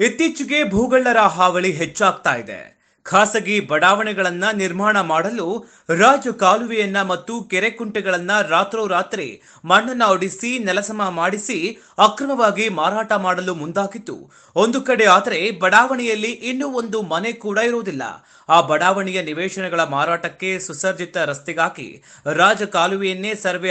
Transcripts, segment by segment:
ಇತ್ತೀಚೆಗೆ ಭೂಗಳ್ಳರ ಹಾವಳಿ ಹೆಚ್ಚಾಗ್ತಾ ಇದೆ. ಖಾಸಗಿ ಬಡಾವಣೆಗಳನ್ನ ನಿರ್ಮಾಣ ಮಾಡಲು ರಾಜ ಕಾಲುವೆಯನ್ನ ಮತ್ತು ಕೆರೆ ಕುಂಟೆಗಳನ್ನ ರಾತ್ರೋರಾತ್ರಿ ಮಣ್ಣನ್ನ ಒಡಿಸಿ, ನೆಲಸಮ ಮಾಡಿಸಿ ಅಕ್ರಮವಾಗಿ ಮಾರಾಟ ಮಾಡಲು ಮುಂದಾಗಿತ್ತು. ಒಂದು ಕಡೆ ಆದರೆ ಬಡಾವಣೆಯಲ್ಲಿ ಇನ್ನೂ ಒಂದು ಮನೆ ಕೂಡ ಇರುವುದಿಲ್ಲ. ಆ ಬಡಾವಣೆಯ ನಿವೇಶನಗಳ ಮಾರಾಟಕ್ಕೆ ಸುಸರ್ಜಿತ ರಸ್ತೆಗಾಕಿ ರಾಜ ಕಾಲುವೆಯನ್ನೇ ಸರ್ವೆ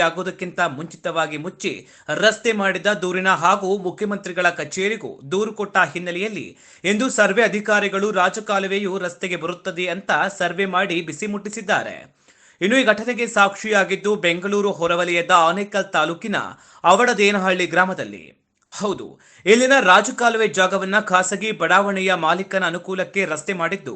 ಆಗುವುದಕ್ಕಿಂತ ಮುಂಚಿತವಾಗಿ ಮುಚ್ಚಿ ರಸ್ತೆ ಮಾಡಿದ ದೂರಿನ ಹಾಗೂ ಮುಖ್ಯಮಂತ್ರಿಗಳ ಕಚೇರಿಗೂ ದೂರು ಕೊಟ್ಟ ಹಿನ್ನೆಲೆಯಲ್ಲಿ ಇಂದು ಸರ್ವೆ ಅಧಿಕಾರಿಗಳು ರಾಜಕಾಲುವೆಯು ರಸ್ತೆಗೆ ಬರುತ್ತದೆ ಅಂತ ಸರ್ವೆ ಮಾಡಿ ಬಿಸಿ ಮುಟ್ಟಿಸಿದ್ದಾರೆ. ಇನ್ನು ಈ ಘಟನೆಗೆ ಸಾಕ್ಷಿಯಾಗಿದ್ದು ಬೆಂಗಳೂರು ಹೊರವಲಯದ ಆನೇಕಲ್ ತಾಲೂಕಿನ ಅವಡದೇನಹಳ್ಳಿ ಗ್ರಾಮದಲ್ಲಿ. ಹೌದು, ಇಲ್ಲಿನ ರಾಜಕಾಲುವೆ ಜಾಗವನ್ನ ಖಾಸಗಿ ಬಡಾವಣೆಯ ಮಾಲೀಕನ ಅನುಕೂಲಕ್ಕೆ ರಸ್ತೆ ಮಾಡಿದ್ದು,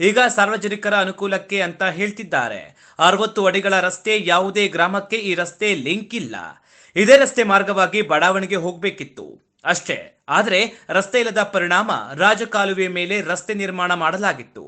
ಈಗ ಸಾರ್ವಜನಿಕರ ಅನುಕೂಲಕ್ಕೆ ಅಂತ ಹೇಳ್ತಿದ್ದಾರೆ. ಅರವತ್ತು ಅಡಿಗಳ ರಸ್ತೆ ಯಾವುದೇ ಗ್ರಾಮಕ್ಕೆ ಈ ರಸ್ತೆ ಲಿಂಕ್ ಇಲ್ಲ. ಇದೇ ರಸ್ತೆ ಮಾರ್ಗವಾಗಿ ಬಡಾವಣೆಗೆ ಹೋಗಬೇಕಿತ್ತು. ಅಷ್ಟೇ, ಆದರೆ ರಸ್ತೆ ಇಲ್ಲದ ಪರಿಣಾಮ ರಾಜಕಾಲುವೆ ಮೇಲೆ ರಸ್ತೆ ನಿರ್ಮಾಣ ಮಾಡಲಾಗಿತ್ತು.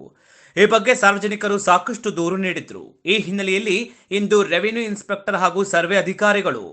ಈ ಬಗ್ಗೆ ಸಾರ್ವಜನಿಕರು ಸಾಕಷ್ಟು ದೂರು ನೀಡಿದ್ರು. ಈ ಹಿನ್ನೆಲೆಯಲ್ಲಿ ಇಂದು ರೆವಿನ್ಯೂ ಇನ್ಸ್ಪೆಕ್ಟರ್ ಹಾಗೂ ಸರ್ವೆ ಅಧಿಕಾರಿಗಳು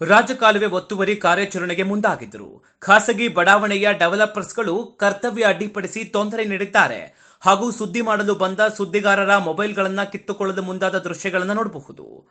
ರಾಜಕಾಲುವೆ ಒತ್ತುವರಿ ಕಾರ್ಯಾಚರಣೆಗೆ ಮುಂದಾಗಿದ್ದರು. ಖಾಸಗಿ ಬಡಾವಣೆಯ ಡೆವಲಪರ್ಸ್ಗಳು ಕರ್ತವ್ಯ ಅಡ್ಡಿಪಡಿಸಿ ತೊಂದರೆ ನೀಡಿದ್ದಾರೆ. ಹಾಗೂ ಸುದ್ದಿ ಮಾಡಲು ಬಂದ ಸುದ್ದಿಗಾರರ ಮೊಬೈಲ್ಗಳನ್ನ ಕಿತ್ತುಕೊಳ್ಳಲು ಮುಂದಾದ ದೃಶ್ಯಗಳನ್ನು ನೋಡಬಹುದು.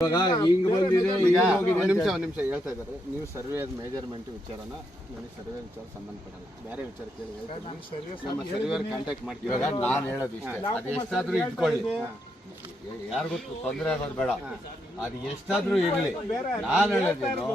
ನಿಮಿಷ ನಿಮಿಷ ಹೇಳ್ತಾ ಇದ್ದಾರೆ. ನೀವು ಸರ್ವೆ ಮೇಜರ್ಮೆಂಟ್ ವಿಚಾರನ ನನಗೆ ಸರ್ವೆ ವಿಚಾರ ಸಂಬಂಧಪಡಲ್ಲ ಬೇರೆ ವಿಚಾರ ಕೇಳಿ ನಮ್ಮ ಸರ್ವೆ ಕಾಂಟ್ಯಾಕ್ಟ್ ಮಾಡ್ತೀವಿ. ನಾನು ಹೇಳೋದು ಇಷ್ಟೇ. ಅದು ಎಷ್ಟಾದ್ರೂ ಇಟ್ಕೊಳ್ಳಿ. ಯಾರಿಗೂ ತೊಂದರೆ ಆಗೋದು ಬೇಡ. ಅದು ಎಷ್ಟಾದ್ರೂ ಇರಲಿ. ನಾನು ಹೇಳೋದೇನು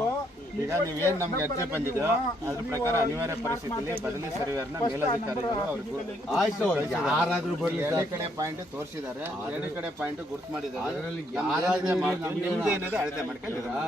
ಈಗ ನೀವೇನು ನಮ್ಗೆ ಅರ್ಜಿ ಬಂದಿದೆಯೋ ಅದ್ರ ಪ್ರಕಾರ ಅನಿವಾರ್ಯ ಪರಿಸ್ಥಿತಿಯಲ್ಲಿ ಬದಲಿ ಸರ್ವೇರ್ನ ಮೇಲಧಿಕಾರಿಗಳು ಅವ್ರಿಗೆ ಆಯ್ತು ಯಾರಾದ್ರೂ ಬರಲಿ ಎರಡು ಕಡೆ ಪಾಯಿಂಟ್ ತೋರಿಸಿದ್ದಾರೆ ಎರಡು ಕಡೆ ಪಾಯಿಂಟ್ ಗುರುತು ಮಾಡಿದ್ದಾರೆ. ಅದ್ರಲ್ಲಿ ಯಾರಾದ್ರೂ ಅಳತೆ ಇರ್ಲಿ, ಮಾಡ್ಕೊಂಡು ನಮ್ಗೆ ನಿಮ್ದು ಏನಿದೆ ಅಳತೆ ಮಾಡ್ಕೊಂಡಿದ್ದಾರೆ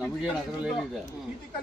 ನಮಗೇನು ಅದ್ರಲ್ಲಿ ಏನಿದೆ?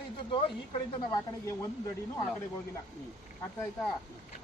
ಇದ್ದದ್ದು ಈ ಕಡೆಯಿಂದ ನಾವು ಆ ಕಡೆಗೆ ಒಂದು ಅಡಿನೂ ಆ ಕಡೆಗೆ ಹೋಗಿಲ್ಲ. ಅರ್ಥ ಆಯ್ತಾ?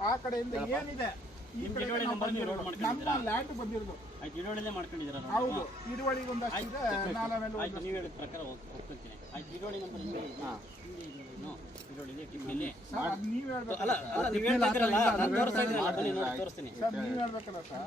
ಆ ಕಡೆಯಿಂದ ಏನಿದೆ? ಈ ಕಡೆಗೆ ನಾವು ಬಂದಿರೋದು. ನಮ್ಮ ಲ್ಯಾಂಡ್ ಬಂದಿರೋದು. ಆಯ್ತು ಇಡೋಳಿಲೆ ಮಾಡ್ಕೊಂಡಿದ್ದೀರ ಹೌದು. ಹಿಡುವಳಿಗೆ ಒಂದಷ್ಟು ಇದೆ. ನಾಲೆಮೇಲೆ ಆಯ್ತು ನೀವು ಹೇಳಿದ ಪ್ರಕಾರ ಹೋಗ್- ಹೋಗ್ತೀನಿ ಆಯ್ತು ಇಡೋಳಿ ನಂಬರ್ ಹಿಂಗೆ ಇದೆ. ಹಿಂಗೆ ಇದೆ ಏನು? ಇಡೋಳಿದೆ ಟಿಪ್ಪಣಿಲಿ ಸರ್ ಅದ್ ನೀವ್ ಹೇಳ್ಬೇಕು ಅಲ್ಲ ಅಲ್ಲ ನೀವು ಹೇಳ್ತಾ ಇದ್ದೀರಲ್ಲ ನಾನು ತೋರಿಸ್ತಾ ಇದ್ದೀನಲ್ಲ ಬನ್ನಿ ನೋಡಿ ತೋರಿಸ್ತೀನಿ. ಸರ್ ನೀವ್ ಹೇಳ್ಬೇಕಲ್ಲ ಸರ್.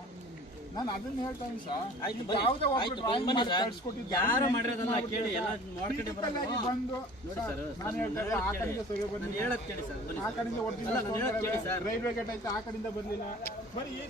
ನಾನು ಅದನ್ನ ಹೇಳ್ತಾ ಇದ್ದೀನಿ ಸರ್. ಒಬ್ಬರು ಬನ್ನಿ. ಯಾವುದೋ ಒಬ್ರು ಆಯ್ತು ಡ್ರಾಯಿಂಗ್ ಮಾಡಿ ಸರ್. ಯಾರು ಮಾಡಿರೋದಲ್ಲ ಕೇಳಿ ಎಲ್ಲ ಮಾಡ್ಕೊಂಡೆ ಫಿಸಿಕಲ್ ಬರೋದು. ಬಂದು ಸರ್ ನಾನು ಹೇಳ್ತಾ ಇದ್ದೆ ಆ ಕಡೆಯಿಂದ ಸರಿ ನಾನು ಬಂದಿಲ್ಲ ಹೇಳೋದು ಕೇಳಿ ಸರ್ ಆ ಕಡೆಯಿಂದ ಅಲ್ಲ ನಾನು ಹೇಳೋದು ಸರ್. ರೈಲ್ವೆ ಗೇಟ್ ಐತೆ ಆ ಕಡೆಯಿಂದ ಬರೀ ಈ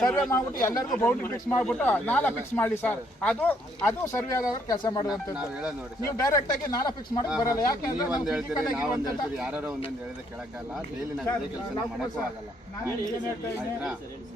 ಸರ್ವೆ ಮಾಡ್ಬಿಟ್ಟು ಎಲ್ಲರಿಗೂ ಬೌಂಡ್ರಿ ಫಿಕ್ಸ್ ಮಾಡ್ಬಿಟ್ಟು ನಾಲ ಫಿಕ್ಸ್ ಮಾಡಿ ಸರ್. ಅದು ಅದು ಸರ್ವೆ ಆದಾಗ ಕೆಲಸ ಮಾಡುವಂತದ್ದು ನಾವ್ ಹೇಳೋದ್ ನೋಡಿ ನೀವು ಡೈರೆಕ್ಟ್ ಆಗಿ ನಾಲ ಫಿಕ್ಸ್ ಮಾಡಕ್ ಬರಲ್ಲ. ಯಾಕೆ ಅಂದ್ರೆ ನೀವ್ ಒಂದ್ ನಾವು ಹೇಳ್ತೀರಿ physical ನಾವ್ ಒಂದ್ ಆಗಿರುವಂತದ್ದು- ಹೇಳ್ತೀರಿ. ಯಾರು ಒಂದೊಂದ್ ಹೇಳಿದ್ರೆ ಕೇಳಕ್ಕಾಗಲ್ಲ ಡೈಲಿ ನಾವು ಇದೇ ಕೆಲಸ ಮಾಡಕ್ಕೂ ಆಗಲ್ಲ.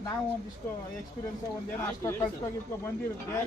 ನಾವು ಒಂದಿಷ್ಟು ಎಕ್ಸ್ಪೀರಿಯನ್ಸ್ ಒಂದೇನೋ ಅಷ್ಟು ಕಲ್ತ್ಕೋಗಿಟ್ಕೊ ಬಂದಿರುತ್ತೆ.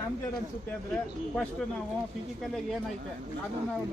ನಮ್ದೇನು ಅನ್ಸುತ್ತೆ ಅಂದ್ರೆ ಫಸ್ಟ್ ನಾವು ಫಿಸಿಕಲ್ ಏನೈತೆ, ಅದನ್ನ ನಾವು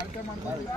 ಅಳತೆ ಮಾಡ್ಕೊಂಡಿಲ್ಲ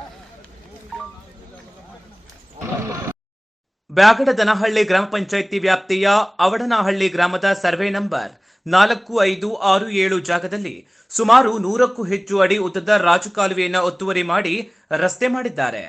ಬ್ಯಾಗಡದನಹಳ್ಳಿ ಗ್ರಾಮ ಪಂಚಾಯಿತಿ ವ್ಯಾಪ್ತಿಯ ಅವಡನಹಳ್ಳಿ ಗ್ರಾಮದ ಸರ್ವೆ ನಂಬರ್ ನಾಲ್ಕು ಐದು ಆರು ಏಳು ಜಾಗದಲ್ಲಿ ಸುಮಾರು ನೂರಕ್ಕೂ ಹೆಚ್ಚು ಅಡಿ ಉದ್ದದ ರಾಜಕಾಲುವೆಯನ್ನು ಒತ್ತುವರಿ ಮಾಡಿ ರಸ್ತೆ ಮಾಡಿದ್ದಾರೆ.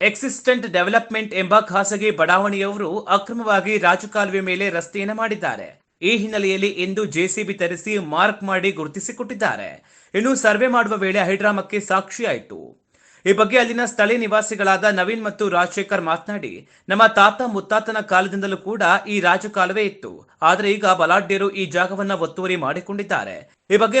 ಎಕ್ಸಿಸ್ಟೆಂಟ್ ಡೆವಲಪ್ಮೆಂಟ್ ಎಂಬ ಖಾಸಗಿ ಬಡಾವಣೆಯವರು ಅಕ್ರಮವಾಗಿ ರಾಜಕಾಲುವೆ ಮೇಲೆ ರಸ್ತೆಯನ್ನು ಮಾಡಿದ್ದಾರೆ. ಈ ಹಿನ್ನೆಲೆಯಲ್ಲಿ ಇಂದು ಜೆಸಿಬಿ ತರಿಸಿ ಮಾರ್ಕ್ ಮಾಡಿ ಗುರುತಿಸಿಕೊಟ್ಟಿದ್ದಾರೆ. ಇನ್ನು ಸರ್ವೆ ಮಾಡುವ ವೇಳೆ ಹೈಡ್ರಾಮಕ್ಕೆ ಸಾಕ್ಷಿಯಾಯಿತು. ಈ ಬಗ್ಗೆ ಅಲ್ಲಿನ ಸ್ಥಳೀಯ ನಿವಾಸಿಗಳಾದ ನವೀನ್ ಮತ್ತು ರಾಜಶೇಖರ್ ಮಾತನಾಡಿ, ನಮ್ಮ ತಾತ ಮುತ್ತಾತನ ಕಾಲದಿಂದಲೂ ಕೂಡ ಈ ರಾಜಕಾಲವೇ ಇತ್ತು. ಆದರೆ ಈಗ ಬಲಾಢ್ಯರು ಈ ಜಾಗವನ್ನ ಒತ್ತುವರಿ ಮಾಡಿಕೊಂಡಿದ್ದಾರೆ. ಈ ಬಗ್ಗೆ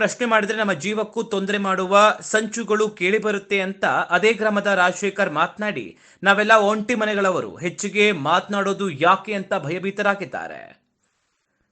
ಪ್ರಶ್ನೆ ಮಾಡಿದ್ರೆ ನಮ್ಮ ಜೀವಕ್ಕೂ ತೊಂದರೆ ಮಾಡುವ ಸಂಚುಗಳು ಕೇಳಿಬರುತ್ತೆ ಅಂತ ಅದೇ ಗ್ರಾಮದ ರಾಜಶೇಖರ್ ಮಾತನಾಡಿ, ನಾವೆಲ್ಲ ಒಂಟಿ ಮನೆಗಳವರು, ಹೆಚ್ಚಿಗೆ ಮಾತನಾಡೋದು ಯಾಕೆ ಅಂತ ಭಯಭೀತರಾಗಿದ್ದಾರೆ.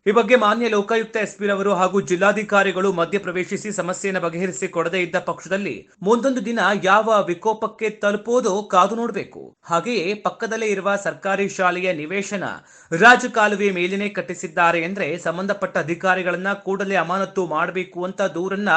ಈ ಬಗ್ಗೆ ಮಾನ್ಯ ಲೋಕಾಯುಕ್ತ ಎಸ್ಪಿ ರವರು ಹಾಗೂ ಜಿಲ್ಲಾಧಿಕಾರಿಗಳು ಮಧ್ಯಪ್ರವೇಶಿಸಿ ಸಮಸ್ಯೆಯನ್ನು ಬಗೆಹರಿಸಿ ಕೊಡದೇ ಇದ್ದ ಪಕ್ಷದಲ್ಲಿ ಮುಂದೊಂದು ದಿನ ಯಾವ ವಿಕೋಪಕ್ಕೆ ತಲುಪೋದೋ ಕಾದು ನೋಡಬೇಕು. ಹಾಗೆಯೇ ಪಕ್ಕದಲ್ಲೇ ಇರುವ ಸರ್ಕಾರಿ ಶಾಲೆಯ ನಿವೇಶನ ರಾಜಕಾಲುವೆ ಮೇಲಿನೇ ಕಟ್ಟಿಸಿದ್ದಾರೆ ಎಂದರೆ ಸಂಬಂಧಪಟ್ಟ ಅಧಿಕಾರಿಗಳನ್ನ ಕೂಡಲೇ ಅಮಾನತು ಮಾಡಬೇಕು ಅಂತ ದೂರನ್ನ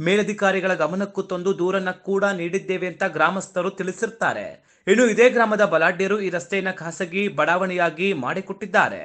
ಮೇಲಧಿಕಾರಿಗಳ ಗಮನಕ್ಕೂ ತಂದು ದೂರನ್ನ ಕೂಡ ನೀಡಿದ್ದೇವೆ ಅಂತ ಗ್ರಾಮಸ್ಥರು ತಿಳಿಸಿರ್ತಾರೆ. ಇನ್ನು ಇದೇ ಗ್ರಾಮದ ಬಲಾಢ್ಯರು ಈ ರಸ್ತೆಯನ್ನು ಖಾಸಗಿ ಬಡಾವಣೆಯಾಗಿ ಮಾಡಿಕೊಟ್ಟಿದ್ದಾರೆ.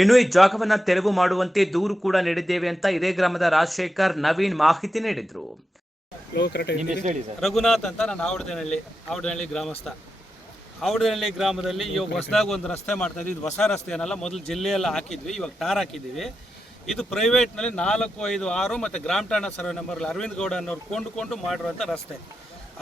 ಇನ್ನು ಈ ಜಾಗವನ್ನ ತೆರವು ಮಾಡುವಂತೆ ದೂರು ಕೂಡ ನೀಡಿದ್ದೇವೆ ಅಂತ ಇದೇ ಗ್ರಾಮದ ರಾಜಶೇಖರ್ ನವೀನ್ ಮಾಹಿತಿ ನೀಡಿದ್ರು. ನಿಮ್ಮ ಹೇಳಿ ಸರ್. ರಘುನಾಥ್ ಅಂತ ನಾನು ಆವಡನಹಳ್ಳಿ ಆವಡನಹಳ್ಳಿ ಗ್ರಾಮಸ್ಥ. ಆವಡನಹಳ್ಳಿ ಗ್ರಾಮದಲ್ಲಿ ಇವಾಗ ಹೊಸದಾಗಿ ಒಂದು ರಸ್ತೆ ಮಾಡ್ತಾ ಇದ್ವಿ. ಇದು ಹೊಸ ರಸ್ತೆ ಏನಲ್ಲ ಮೊದಲು ಜಿಲ್ಲೆಯೆಲ್ಲ ಹಾಕಿದ್ವಿ ಇವಾಗ ಟಾರ್ ಹಾಕಿದ್ದೀವಿ. ಇದು ಪ್ರೈವೇಟ್ನಲ್ಲಿ ನಾಲ್ಕು ಐದು ಆರು ಮತ್ತು ಗ್ರಾಮ ಠಾಣಾ ಸರ್ವೆ ನಂಬರ್ ಅರವಿಂದ್ ಗೌಡ ಅನ್ನೋರು ಕೊಂಡುಕೊಂಡು ಮಾಡಿರುವಂಥ ರಸ್ತೆ.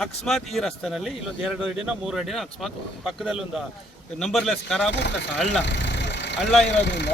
ಅಕಸ್ಮಾತ್ ಈ ರಸ್ತೆನಲ್ಲಿ ಇಲ್ಲೊಂದು ಎರಡು ಅಡಿನ ಮೂರು ಅಡಿನ ಅಕಸ್ಮಾತ್ ಪಕ್ಕದಲ್ಲಿ ಒಂದು ನಂಬರ್ಲೆಸ್ ಖರಾಬು ಪ್ಲಸ್ ಹಳ್ಳ. ಹಳ್ಳ ಇರೋದ್ರಿಂದ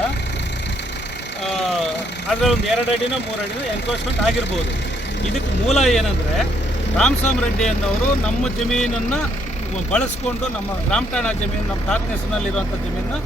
ಅದರ ಒಂದು ಎರಡು ಅಡಿನೋ ಮೂರು ಅಡಿನೋ ಎನ್ಕ್ರೋಚ್ಮೆಂಟ್ ಆಗಿರ್ಬೋದು. ಇದಕ್ಕೆ ಮೂಲ ಏನಂದರೆ ರಾಮಸ್ವಾಮಿ ರೆಡ್ಡಿ ಅನ್ನೋರು ನಮ್ಮ ಜಮೀನನ್ನು ಬಳಸ್ಕೊಂಡು ನಮ್ಮ ರಾಮಠಾಣ ಜಮೀನು, ನಮ್ಮ ತಾತನ ಹೆಸರಿನಲ್ಲಿರುವಂಥ ಜಮೀನನ್ನ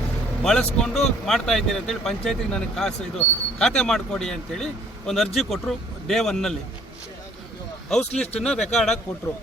ಬಳಸ್ಕೊಂಡು ಮಾಡ್ತಾ ಇದ್ದೀರಿ ಅಂತೇಳಿ ಪಂಚಾಯತಿಗೆ ನನಗೆ ಕಾಸು ಇದು ಖಾತೆ ಮಾಡಿಕೊಡಿ ಅಂತೇಳಿ ಒಂದು ಅರ್ಜಿ ಕೊಟ್ಟರು ಡೇ ಒನ್ನಲ್ಲಿ ಹೌಸ್ ಲಿಸ್ಟನ್ನು ರೆಕಾರ್ಡಾಗಿ ಕೊಟ್ಟರು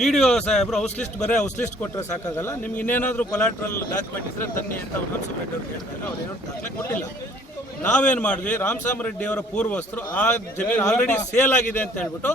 ಪಿ ಡಿ ಒ ಸಾಹೇಬರು ಹೌಸ್ ಲಿಸ್ಟ್ ಬರೀ ಹೌಸ್ ಲಿಸ್ಟ್ ಕೊಟ್ಟರೆ ಸಾಕಾಗಲ್ಲ. ನಿಮ್ಗೆ ಇನ್ನೇನಾದರೂ ಕೊಲಾಟ್ರಲ್ ಡಾಕ್ಯುಮೆಂಟ್ ಇದ್ದರೆ ತನ್ನಿ ಅಂತ ಅವ್ರು ರಾಮಸ್ವಾಮಿ ರೆಡ್ಡಿ ಅವ್ರು ಹೇಳಿದಾಗ ಅವ್ರೇನೋ ಏನೋ ದಾಖಲೆ ಕೊಟ್ಟಿಲ್ಲ. ನಾವೇನು ಮಾಡಿದ್ವಿ? ರಾಮಸಾಮ ರೆಡ್ಡಿ ಅವರ ಪೂರ್ವಸ್ಥರು ಆ ಜಮೀನು ಆಲ್ರೆಡಿ ಸೇಲ್ ಆಗಿದೆ ಅಂತ ಹೇಳ್ಬಿಟ್ಟು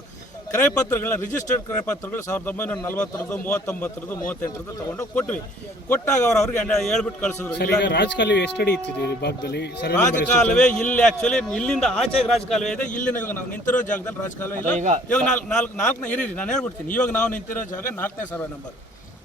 ಕ್ರಯಪತ್ರಗಳನ್ನ ರಿಜಿಸ್ಟರ್ಡ್ ಕ್ರಯಪತ್ರಗಳು ಸಾವಿರದ ಒಂಬೈನೂರ ನಲವತ್ತರದ್ದು ಮೂವತ್ತೊಂಬತ್ತರದ್ದು ಮೂವತ್ತೆಂಟರದ್ದು ತಗೊಂಡು ಕೊಟ್ವಿ. ಕೊಟ್ಟಾಗ ಅವ್ರು ಅವ್ರಿಗೆ ಹೇಳ್ಬಿಟ್ಟು ಕಳಿಸಿದ್ರು. ರಾಜಕಾಲುವೆ ಎಷ್ಟಡಿ ಇತ್ತಿದೆ ಈ ಭಾಗದಲ್ಲಿ ರಾಜಕಾಲುವೆ ಇಲ್ಲಿ ಆಕ್ಚುಲಿ ಇಲ್ಲಿಂದ ಆಚೆಗೆ ರಾಜಕಾಲುವೆ ಇದೆ ಇಲ್ಲಿನ ಇವಾಗ ನಾವು ನಿಂತಿರೋ ಜಾಗದಲ್ಲಿ ರಾಜಕಾಲುವೆ ಇಲ್ಲ. ಇವಾಗ ನಾಲ್ಕು ನಾಲ್ಕು ನಾಲ್ಕನೇ ಇರಿ ನಾನು ಹೇಳ್ಬಿಡ್ತೀನಿ. ಇವಾಗ ನಾವು ನಿಂತಿರೋ ಜಾಗ ನಾಲ್ಕನೇ ಸರ್ವೆ ನಂಬರ್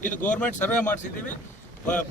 ಇದು ಗೌರ್ಮೆಂಟ್ ಸರ್ವೆ ಮಾಡಿಸಿದ್ದೀವಿ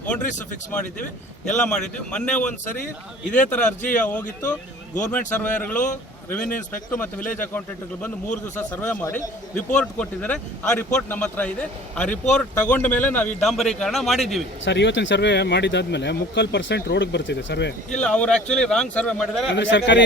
ಬೌಂಡ್ರೀಸ್ ಫಿಕ್ಸ್ ಮಾಡಿದ್ದೀವಿ ಎಲ್ಲ ಮಾಡಿದ್ದೀವಿ. ಮೊನ್ನೆ ಒಂದು ಸರಿ ಇದೇ ಥರ ಅರ್ಜಿ ಹೋಗಿತ್ತು. ಗೌರ್ಮೆಂಟ್ ಸರ್ವೇಯರ್ಗಳು ರೆವಿನ್ಯೂ ಇನ್ಸ್ಪೆಕ್ಟರ್ ಮತ್ತು ವಿಲೇಜ್ ಅಕೌಂಟೆಂಟ್ಗಳು ಬಂದು ಮೂರು ದಿವಸ ಸರ್ವೆ ಮಾಡಿ ರಿಪೋರ್ಟ್ ಕೊಟ್ಟಿದ್ದಾರೆ. ಆ ರಿಪೋರ್ಟ್ ನಮ್ಮ ಹತ್ರ ಇದೆ. ಆ ರಿಪೋರ್ಟ್ ತಗೊಂಡ ಮೇಲೆ ನಾವು ಈ ಡಾಂಬರೀಕರಣ ಮಾಡಿದ್ದೀವಿ. ಸರ್ ಇವತ್ತಿನ ಸರ್ವೆ ಮಾಡಿದಾದ್ಮೇಲೆ ಮುಕ್ಕಾಲ್ ಪರ್ಸೆಂಟ್ ರೋಡ್ ಬರ್ತಿದೆ ಸರ್ವೆ ಇಲ್ಲ ಅವ್ರು ಆಕ್ಚುಲಿ ರಾಂಗ್ ಸರ್ವೆ ಮಾಡಿದ್ದಾರೆ. ಅಂದ್ರೆ ಸರ್ಕಾರಿ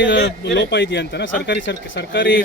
ಲೋಪ ಇದೆಯಾ ಅಂತ ಸರ್ಕಾರಿ ಸರ್ಕ- ಸರ್ಕಾರಿ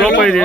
ಲೋಪ ಇದೆ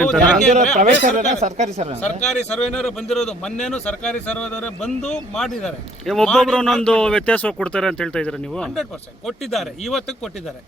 ಪ್ರವೇಶ ಸರ್ಕಾರಿ ಸರ್ವೆ ಸರ್ಕಾರಿ ಸರ್ವೆನವರು ಬಂದಿರೋದು ಮೊನ್ನೆನೂ ಸರ್ಕಾರಿ ಸರ್ವೆದವರೇ ಬಂದು ಮಾಡಿದ್ದಾರೆ. ಒಬ್ಬೊಬ್ರು ಒಂದೊಂದು ವ್ಯತ್ಯಾಸ ಕೊಡ್ತಾರೆ ಅಂತ ಹೇಳ್ತಾ ಇದ್ದೀರಾ ನೀವು? ಹಂಡ್ರೆಡ್ ಪರ್ಸೆಂಟ್ ಕೊಟ್ಟಿದ್ದಾರೆ. ಇವತ್ತಿಗೆ ಕೊಟ್ಟಿದ್ದಾರೆ.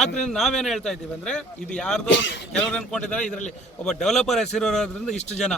ಆದ್ರಿಂದ ನಾವೇನು ಹೇಳ್ತಾ ಇದ್ದೀವಿ ಅಂದ್ರೆ ಇದು ಯಾರ್ದು ಕೆಲವರು ಅನ್ಕೊಂಡಿದ್ದಾರೆ ಇದರಲ್ಲಿ ಒಬ್ಬ ಡೆವಲಪರ್ ಹೆಸರಿರೋದ್ರಿಂದ ಇಷ್ಟು ಜನ.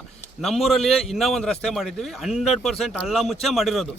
ನಮ್ಮೂರಲ್ಲಿ ಇನ್ನೂ ಒಂದು ರಸ್ತೆ ಮಾಡಿದ್ದೀವಿ ಹಂಡ್ರೆಡ್ ಪರ್ಸೆಂಟ್ ಅಲ್ಲ ಮುಚ್ಚೆ ಮಾಡಿರೋದು.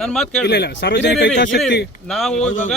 ನನ್ನ ಮಾತು ಕೇಳಿ ನಾವು ಇವಾಗ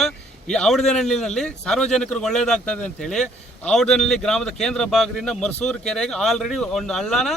ಈ ಆವಡದನಹಳ್ಳಿನಲ್ಲಿ ಸಾರ್ವಜನಿಕರಿಗೆ ಒಳ್ಳೇದಾಗ್ತದೆ ಅಂತೇಳಿ ಆವಡದನಹಳ್ಳಿ ಗ್ರಾಮದ ಕೇಂದ್ರ ಭಾಗದಿಂದ ಮರ್ಸೂರು ಕೆರೆಗೆ ಆಲ್ರೆಡಿ ಒಂದು ಹಳ್ಳನ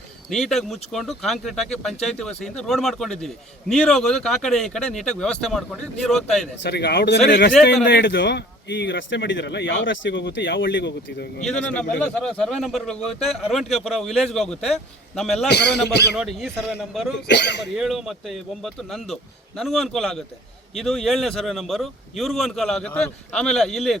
ನೀಟಾಗಿ ಮುಚ್ಕೊಂಡು ಕಾಂಕ್ರೀಟ್ ಹಾಕಿ ಪಂಚಾಯತಿ ವಸಿಯಿಂದ ರೋಡ್ ಮಾಡ್ಕೊಂಡಿದ್ದೀವಿ. ನೀರು ಹೋಗೋದಕ್ಕೆ ಆ ಕಡೆ ಈ ಕಡೆ ನೀಟಾಗಿ ವ್ಯವಸ್ಥೆ ಮಾಡ್ಕೊಂಡು ನೀರು ಹೋಗ್ತಾ ಇದೆ. ಸರ್ ಈ ರಸ್ತೆ ಮಾಡಿದಾರಲ್ಲ ಯಾವ ರಸ್ತೆಗೆ ಹೋಗುತ್ತೆ ಯಾವ ಹಳ್ಳಿಗೆ ಹೋಗುತ್ತೆ ಇದು? ಇದನ್ನ ನಮ್ಮೆಲ್ಲ ಸರ್ವೆ ಸರ್ವೆ ನಂಬರ್ ಹೋಗುತ್ತೆ ಅರವಂಟಿಕೆಪುರ ವಿಲೇಜ್ಗೆ ಹೋಗುತ್ತೆ. ನಮ್ಮೆಲ್ಲ ಸರ್ವೆ ನಂಬರ್ಗೂ ನೋಡಿ ಈ ಸರ್ವೆ ನಂಬರು ಸರ್ವೆ ನಂಬರ್ ಏಳು ಮತ್ತು ಒಂಬತ್ತು ನಂದು. ನನಗೂ ಅನುಕೂಲ ಆಗುತ್ತೆ. ಇದು ಏಳನೇ ಸರ್ವೆ ನಂಬರು. ಇವ್ರಿಗೂ ಅನುಕೂಲ ಆಗುತ್ತೆ. ಆಮೇಲೆ ಇಲ್ಲಿ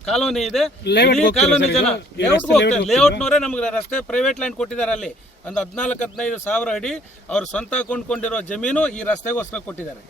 ಕಾಲೋನಿ ಇದೆ. Layout ಕಾಲೋನಿ ಜನ? ಈ ಲೇಔಟ್ ಲೇಔಟ್ನವರೇ ನಮ್ಗೆ ರಸ್ತೆ ಪ್ರೈವೇಟ್ ಲ್ಯಾಂಡ್ ಕೊಟ್ಟಿದ್ದಾರೆ ಅಲ್ಲಿ. ಒಂದು ಹದಿನಾಲ್ಕು ಹದಿನೈದು ಸಾವಿರ ಅಡಿ ಅವ್ರು ಸ್ವಂತ ಕೊಂಡ್ಕೊಂಡಿರೋ ಜಮೀನು ಈ ರಸ್ತೆಗೋಸ್ಕರ ಕೊಟ್ಟಿದ್ದಾರೆ.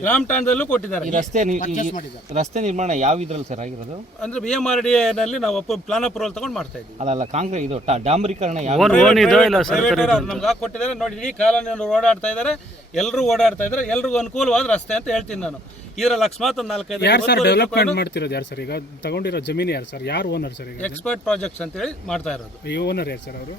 ಗ್ರಾಮ ಠಾಣದಲ್ಲೂ ಕೊಟ್ಟಿದ್ದಾರೆ. ರಸ್ತೆ ನಿ- ಈ- ರಸ್ತೆ ನಿರ್ಮಾಣ ಯಾವ ಇದ್ರಲ್ಲಿ ಸರ್ ಆಗಿರೋದು? ಅಂದ್ರೆ ಬಿ ಎಂ ಆರ್ ಡಿ ನಲ್ಲಿ ನಾವು ಪ್ಲಾನ್ ಅಪ್ರೂವಲ್ ತಗೊಂಡು ಮಾಡ್ತಾ ಇದ್ದೀವಿ. ಅಲ್ಲ ಕಾಂಗ್ರೆಸ್ ಇದು ಡಾಂಬರೀಕರಣ ಓನ್ ಓನ್ ಇದೋ ಇಲ್ಲ ಸರ್ಕಾರಿ ನಮ್ಗೆ ಹಾಕಿ ಕೊಟ್ಟಿದ್ದಾರೆ. ನೋಡಿ ಇಡೀ ಕಾಲೋನಿಯವರು ಓಡಾಡ್ತಾ ಇದ್ದಾರೆ. ಎಲ್ಲರೂ ಓಡಾಡ್ತಾ ಇದ್ದಾರೆ. ಎಲ್ರಿಗೂ ಅನುಕೂಲವಾದ ರಸ್ತೆ ಅಂತ ಹೇಳ್ತೀನಿ ನಾನು. ಇದರಲ್ಲಿ ಅಕಸ್ಮಾತ್ ಒಂದು ನಾಲ್ಕೈದು ಯಾರು ಸರ್ ಡೆವಲಪ್ಮೆಂಟ್ ಮಾಡ್ತಿರೋದು ಯಾರು ಸರ್ ಈಗ? ತಗೊಂಡಿರೋ ಜಮೀನು ಯಾರು ಸರ್ ಯಾರು ಓನರ್ ಸರ್ ಈಗ? ಎಕ್ಸ್ಪರ್ಟ್ ಪ್ರಾಜೆಕ್ಟ್ಸ್ ಅಂತ ಹೇಳಿ ಮಾಡ್ತಾ ಇರೋದು. ಈ ಓನರ್ ಯಾರು ಸರ್ ಅವರು?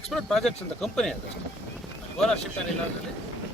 ಎಕ್ಸ್ಪರ್ಟ್ ಪ್ರಾಜೆಕ್ಟ್ಸ್ ಅಂತ ಕಂಪನಿ ಅದು. ಓನರ್ಶಿಪ್ ಏನಿಲ್ಲ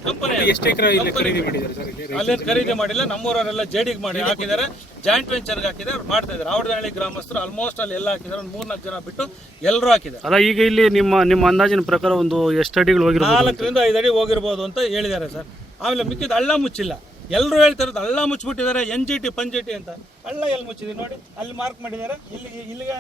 ಕಂಪನಿ ಎಷ್ಟು ಎಕರೆ ಇಲ್ಲಿ ಖರೀದಿ ಮಾಡಿದ್ದಾರೆ ಸರ್ ಇಲ್ಲಿ ಅಲ್ಲೇನು ಖರೀದಿ ಮಾಡಿಲ್ಲ ನಮ್ಮೂರವರೆಲ್ಲ ಜೆಡಿಗೆ ಮಾಡಿ ಹಾಕಿದ್ದಾರೆ. ಜಾಯಿಂಟ್ ವೆಂಚರ್ಗೆ ಹಾಕಿದ್ದಾರೆ ಅವ್ರು ಮಾಡ್ತಾ ಇದ್ದಾರೆ. ಆವಡದಹಳ್ಳಿ ಗ್ರಾಮಸ್ಥರು ಆಲ್ಮೋಸ್ಟ್ ಅಲ್ಲಿ ಎಲ್ಲ ಹಾಕಿದ್ದಾರೆ. ಒಂದು ಮೂರ್ನಾಲ್ಕು ಜನ ಬಿಟ್ಟು ಎಲ್ಲರೂ ಹಾಕಿದ್ದಾರೆ. ಅಲ್ಲ ಈಗ ಇಲ್ಲಿ ನಿಮ್ಮ ನಿಮ್ಮ ಅಂದಾಜಿನ ಪ್ರಕಾರ ಒಂದು ಎಷ್ಟು ಅಡಿಗಳು ಹೋಗಿರ್ಬೋದು ನಾಲ್ಕರಿಂದ ಐದು ಅಡಿ ಹೋಗಿರ್ಬೋದು ಅಂತ ಹೇಳಿದ್ದಾರೆ ಸರ್ ಆಮೇಲೆ ಮಿಕ್ಕಿದ ಹಳ್ಳ ಮುಚ್ಚಿಲ್ಲ. ಎಲ್ಲರೂ ಹೇಳ್ತಿರೋದು ಹಳ್ಳ ಮುಚ್ಚಿಬಿಟ್ಟಿದ್ದಾರೆ ಎನ್ ಜಿ ಟಿ ಪಂಜಿಟಿ ಅಂತ. ಹಳ್ಳ ಎಲ್ಲಿ ಮುಚ್ಚಿದೆ ನೋಡಿ ಅಲ್ಲಿ ಮಾರ್ಕ್ ಮಾಡಿದ್ದಾರೆ. ಇಲ್ಲಿ ಇಲ್ಲಿಗೆ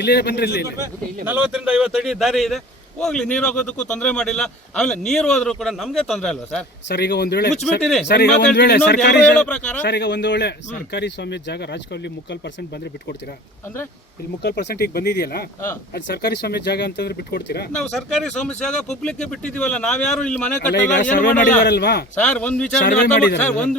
ಇಲ್ಲಿ ನಲವತ್ತರಿಂದ ಐವತ್ತು ಅಡಿ ದಾರಿ ಇದೆ. ಹೋಗ್ಲಿ ನೀರು ಹೋಗೋದಕ್ಕೂ ತೊಂದರೆ ಮಾಡಿಲ್ಲ. ಆಮೇಲೆ ನೀರು ಹೋದ್ರು ಕೂಡ ನಮ್ಗೆ ತೊಂದರೆ ಅಲ್ವಾ ಸರ್? ಸರ್ ಈಗ ಒಂದ್ ವೇಳೆ ಮುಚ್ಚಿಬಿಟ್ಟಿರಿ. ಸರ್ ಈಗ ಒಂದ್ ವೇಳೆ ಸರ್ಕಾರಿ ಹೇಳ್ತೀನಿ, ಹೇಳೋ ಪ್ರಕಾರ- ಸರ್ ಈಗ ಒಂದ್ ವೇಳೆ ಸರ್ಕಾರಿ ಸ್ವಾಮ್ಯ ಜಾಗ ರಾಜಕೀಯ ಮುಕ್ಕಾಲ್ ಪರ್ಸೆಂಟ್ ಬಂದ್ರೆ ಬಿಟ್ಕೊಡ್ತೀರಾ? ಅಂದ್ರೆ? ಇಲ್ಲಿ ಮುಕ್ಕಾಲ್ ಪರ್ಸೆಂಟ್ ಈಗ ಬಂದಿದೆಯಲ್ಲ? ಆ ಅದು ಸರ್ಕಾರಿ ಸ್ವಾಮ್ಯ ಜಾಗ ಅಂತಂದ್ರೆ ಬಿಟ್ಕೊಡ್ತೀರಾ? ನಾವು ಸರ್ಕಾರಿ ಸ್ವಾಮ್ಯ ಜಾಗ ಪಬ್ಲಿಕ್ಗೆ ಬಿಟ್ಟಿದೀವಲ್ಲ ನಾವ್ಯಾರು ಇಲ್ಲಿ ಮನೆ ಕಟ್ಟಲ್ಲ ಏನು ಸರ್ವೆ ಮಾಡಲ್ಲ. ಮಾಡಿದಾರಲ್ವಾ? ಸರ್ ಒಂದ್ ವಿಚಾರ ಸರ್ವೆ ನೀವು. ಸರ್ ಒಂದ್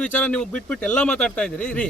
ವಿಚಾರ ನೀವು ಬಿಟ್ಬಿಟ್ಟು ಎಲ್ಲ ಮಾತಾಡ್ತಾ ಇದ್ದೀರಿ. ರೀ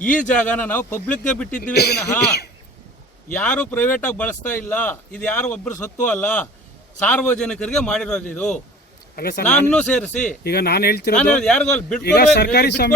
ಈ ಜಾಗನ ನಾವು ಪಬ್ಲಿಕ್ಗೆ ಬಿಟ್ಟಿದ್ದೀವಿ ವಿನಃ ಯಾರು ಪ್ರೈವೇಟ್ ಆಗಿ ಬಳಸ್ತಾ ಇಲ್ಲ ಇದು ಯಾರು ಒಬ್ರು ಸೊತ್ತು ಅಲ್ಲ ಸಾರ್ವಜನಿಕರಿಗೆ ಮಾಡಿರೋದು ಇದು. ನಾನು ಸೇರಿಸಿ. ಈಗ ನಾನು ಹೇಳ್ತಿರೋದು ಯಾರಿಗೂ ಈಗ ಸರ್ಕಾರಿ ಸರ್.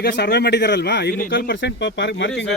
ಈಗ ಸರ್ವೆ ಮಾಡಿದಾರಲ್ವಾ? ಈಗ ಮುಕ್ಕಾಲ್ ಪರ್ಸೆಂಟ್ ಮಾರ್ಕಿಂಗ್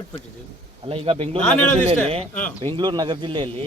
ಬಿಟ್ಬಿಟ್ಟಿದ್ದೀವಿ. ಅಲ್ಲ ಈಗ ಬೆಂಗಳೂರು ನಾನು ನಗರ. ಜಿಲ್ಲೆಯಲ್ಲಿ ಹಾ. ಬೆಂಗಳೂರು ನಗರ ಜಿಲ್ಲೆಯಲ್ಲಿ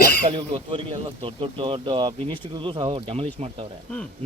ರಾಜಕಾಲುವೆಗಳು ಒತ್ತುವರಿಗಳೆಲ್ಲ ದೊಡ್ಡ ದೊಡ್ಡ ದೊಡ್ಡ ಮಿನಿಸ್ಟ್ರಿಗಳು ಸಹ ಡೆಮಾಲಿಷ್ ಮಾಡ್ತಾವ್ರೆ.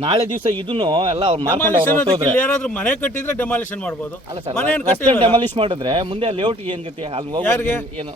ನಾಳೆ ದಿವಸ ಇದನ್ನು ಎಲ್ಲ ಅವ್ರು ಮಾಡ್ಕೊಂಡು ಡೆಮಾಲಿಷನ್ ಅವ್ರು ಅದಕ್ಕೆ ಹೊರ್ಟೋದ್ರೆ ಇಲ್ಲಿ ಯಾರಾದ್ರೂ ಮನೆ ಕಟ್ಟಿದ್ರೆ ಡೆಮಾಲಿಷನ್ ಮಾಡ್ಬೋದು. ಅಲ್ಲ ಸರ್ ಮನೆ ಏನ್ ರಸ್ತೆ ಕಟ್ಟಿಲ್ಲ ಡೆಮಾಲಿಷ್ ಮಾಡಿದ್ರೆ ಮುಂದೆ ಲೇಔಟ್ ಏನ್ ಗತಿ? ಅಲ್ಲಿ ಹೋಗೋ ಏನು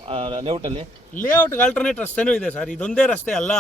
ಲೇಔಟ್ ಅಲ್ಲಿ? ಲೇಔಟ್ ಆಲ್ಟರ್ನೇಟ್ ರಸ್ತೆನೂ ಇದೆ ಸರ್. ಇದೊಂದೇ ರಸ್ತೆ ಅಲ್ಲ.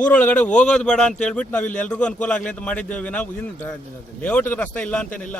ಊರೊಳಗಡೆ ಹೋಗೋದು ಬೇಡ ಅಂತ ಹೇಳ್ಬಿಟ್ಟು ನಾವು ಇಲ್ಲಿ ಎಲ್ರಿಗೂ ಅನುಕೂಲ ಆಗಲಿ ಅಂತ ಮಾಡಿದ್ದೇವೆ ನಾವು ಲೇಔಟ್ ಲೇಔಟ್ಗೆ ರಸ್ತೆ ಇಲ್ಲ ಅಂತೇನಿಲ್ಲ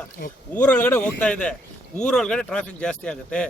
ಊರೊಳಗಡೆ ಹೋಗ್ತಾ ಇದೆ. ಊರೊಳಗಡೆ ಟ್ರಾಫಿಕ್ ಜಾಸ್ತಿ ಆಗುತ್ತೆ.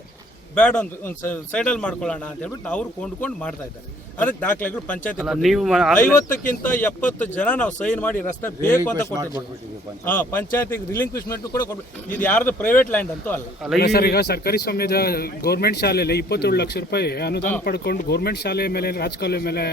ಬೇಡ ಒಂದು ಒಂದು ಸೈಡಲ್ಲಿ ಮಾಡ್ಕೊಳ್ಳೋಣ ಅಂತ ಹೇಳ್ಬಿಟ್ಟು ಅವ್ರು ಕೊಂಡ್ಕೊಂಡು ಮಾಡ್ತಾ ಇದ್ದಾರೆ. ಅದಕ್ಕೆ ದಾಖಲೆಗಳು ಪಂಚಾಯತ್ ನೀವು ಐವತ್ತಕ್ಕಿಂತ ಎಪ್ಪತ್ತು ಜನ ನಾವು ಸೈನ್ ಮಾಡಿ ರಸ್ತೆ ಬೇಕು ಅಂತ ಕೊಟ್ಟಿದ್ದೀವಿ. ಹಾಂ ಪಂಚಾಯತಿಗೆ ರಿಲಿಂಕ್ವಿಶ್ಮೆಂಟ್ ಕೂಡ ಕೊಡ್ಬೇಕು ಇದು ಯಾರ್ದು ಪ್ರೈವೇಟ್ ಲ್ಯಾಂಡ್ ಅಂತೂ ಅಲ್ಲ. ಅಲ್ಲ ಸರ್ ಈಗ ಸರ್ಕಾರಿ ಸ್ವಾಮ್ಯದ ಗೌರ್ಮೆಂಟ್ ಶಾಲೆಯಲ್ಲಿ ಇಪ್ಪತ್ತೇಳು ಲಕ್ಷ ರೂಪಾಯಿ ಅನುದಾನ ಪಡ್ಕೊಂಡು ಗೌರ್ಮೆಂಟ್ ಶಾಲೆ ಮೇಲೆ ರಾಜಕಾಲುವೆ ಮೇಲೆ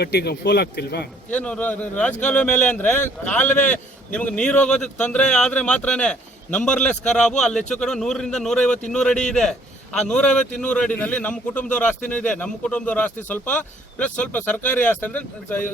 ಕಟ್ಟಿ ಫೋಲ್ ಆಗ್ತಿಲ್ವಾ? ಏನು ರಾಜಕಾಲುವೆ ಮೇಲೆ ಅಂದ್ರೆ ಕಾಲುವೆ ನಿಮ್ಗೆ ನೀರು ಹೋಗೋದಕ್ಕೆ ತೊಂದರೆ ಆದ್ರೆ ಮಾತ್ರನೇ. ನಂಬರ್ಲೆಸ್ ಖರಾಬು ಅಲ್ಲಿ ಹೆಚ್ಚು ಕಡೆ ನೂರರಿಂದ ನೂರೈವತ್ತು ಇನ್ನೂರು ಅಡಿ ಇದೆ. ಆ ನೂರೈವತ್ತು ಇನ್ನೂರು ಅಡಿನಲ್ಲಿ ನಮ್ಮ ಕುಟುಂಬದವ್ರ ಆಸ್ತಿನೂ ಇದೆ. ನಮ್ಮ ಕುಟುಂಬದವ್ರ ಆಸ್ತಿ ಸ್ವಲ್ಪ ಪ್ಲಸ್ ಸ್ವಲ್ಪ ಸರ್ಕಾರಿ ಆಸ್ತಿ ಅಂದ್ರೆ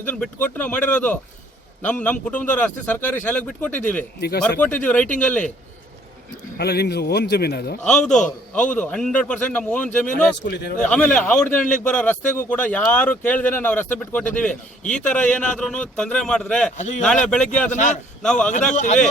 ಇದನ್ನ ಬಿಟ್ಕೊಟ್ಟು ನಾವು ಮಾಡಿರೋದು. ನಮ್ಮ ನಮ್ಮ ಕುಟುಂಬದವ್ರ ಆಸ್ತಿ ಸರ್ಕಾರಿ ಶಾಲೆಗೆ ಬಿಟ್ಕೊಟ್ಟಿದ್ದೀವಿ. ಬರ್ಕೊಟ್ಟಿದ್ದೀವಿ ರೈಟಿಂಗ್ ಅಲ್ಲಿ ನಿಮ್ದು ಓನ್ ಜಮೀನು ಅದು? ಹೌದು ಹೌದು. ಹಂಡ್ರೆಡ್ ಪರ್ಸೆಂಟ್ ನಮ್ಮ ಓನ್ ಜಮೀನು. ಆಮೇಲೆ ಆವಡ್ದಹಳ್ಳಿಗೆ ಬರೋ ರಸ್ತೆಗೂ ಕೂಡ ಯಾರು ಕೇಳ್ದೇನೆ ನಾವು ರಸ್ತೆ ಬಿಟ್ಕೊಟ್ಟಿದ್ದೀವಿ. ಈ ತರ ಏನಾದ್ರೂ ತೊಂದರೆ ಮಾಡಿದ್ರೆ ನಾಳೆ ಬೆಳಿಗ್ಗೆ ಅದನ್ನ ನಾವು ಅಗದಾಕ್ತಿವಿ.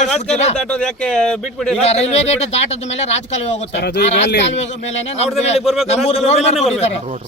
ರಾಜಕಾಲುವೆ ದಾಟೋದು. ಯಾಕೆ ಬಿಟ್ಬಿಡಿ? ಈಗ ರೈಲ್ವೆ ಗೇಟ್ ದಾಟದ. ಮೇಲೆ ರಾಜಕಾಲುವೆ ಹೋಗುತ್ತೆ.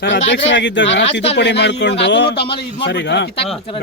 ಸರ್ ಅಧ್ಯಕ್ಷರಾಗಿದ್ದಾಗ ತಿದ್ದುಪಡಿ ಮಾಡಿಕೊಂಡು.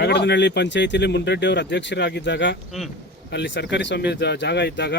ನಾಗಡದನಹಳ್ಳಿ ಪಂಚಾಯತಿಲಿ ಮುನ್ರೆಡ್ಡಿ ಅವರು ಅಧ್ಯಕ್ಷರಾಗಿದ್ದಾಗ ಅಲ್ಲಿ ಸರ್ಕಾರಿ ಸ್ವಾಮ್ಯ ಜಾಗ ಇದ್ದಾಗ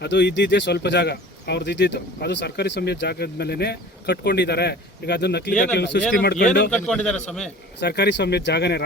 ಅದು ಇದ್ದಿದ್ದೆ ಸ್ವಲ್ಪ ಜಾಗ. ಅವ್ರದ್ದು ಇದ್ದಿತ್ತು ಅದು ಸರ್ಕಾರಿ ಸ್ವಾಮ್ಯ ಜಾಗದ ಮೇಲೆನೆ ಕಟ್ಕೊಂಡಿದ್ದಾರೆ. ಈಗ ಅದು ನಕಲಿ ದಾಖಲೆ ಸೃಷ್ಟಿ ಮಾಡ್ಕೊಂಡು ಕಟ್ಕೊಂಡಿದ್ದಾರೆ ಸ್ವಾಮಿ? ಸರ್ಕಾರಿ ಸ್ವಾಮ್ಯ ಜಾಗನೇ ಏನ್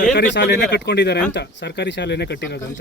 ಸರ್ಕಾರಿ ಶಾಲೆನೇ ಕಟ್ಕೊಂಡಿದ್ದಾರೆ? ಅಂತ ಸರ್ಕಾರಿ ಶಾಲೆನೆ ಕಟ್ಟಿರೋದು ಅಂತ.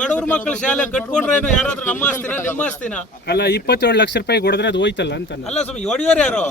ಬಡವ್ರ ಮಕ್ಕಳು ಶಾಲೆ ಕಟ್ಕೊಂಡ್ರೆ ಯಾರಾದ್ರೂ ನಮ್ಮ ಆಸ್ತಿನ ನಿಮ್ಮ ಆಸ್ತಿನ? ಅಲ್ಲ ಇಪ್ಪತ್ತೇಳು ಲಕ್ಷ ರೂಪಾಯಿ ಹೊಡೆದ್ರೆ ಅದು ಹೋಯ್ತಲ್ಲ ಅಂತ ಅಲ್ಲ ಸ್ವಾಮಿ ಒಡಿಯೋರು ಯಾರು?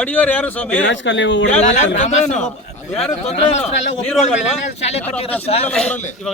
ಒಡಿಯೋರು ಯಾರು ಸ್ವಾಮಿ? ಹೊಡೆದ್ರೆ ಯಾರು-.